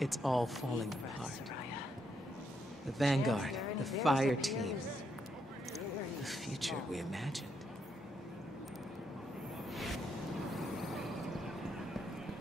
It's all falling apart. The Vanguard, the fire team. The future we imagined.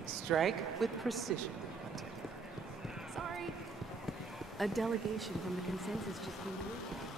Strike with precision, Sorry. A delegation from the consensus just came through.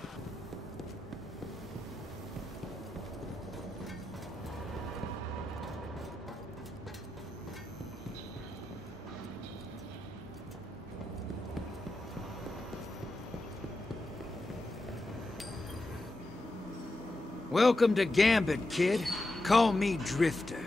Welcome to Gambit, kid. Call me Drifter.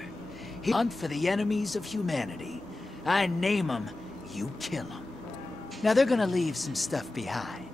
He hunt for the enemies of humanity. I name 'em, you kill 'em. Now they're gonna leave some stuff behind.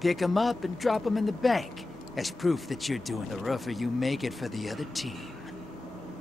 Pick 'em up and drop 'em in the bank as proof that you're doing the rougher you make it for the other team.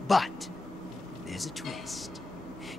But there's a twist.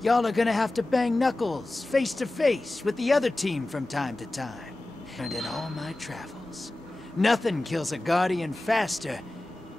Y'all are gonna have to bang knuckles face to face with the other team from time to time. And in all my travels, nothing kills a Guardian faster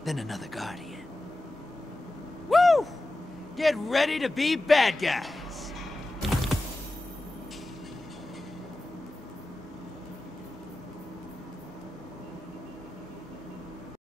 than another Guardian. Woo! Get ready to be bad guys!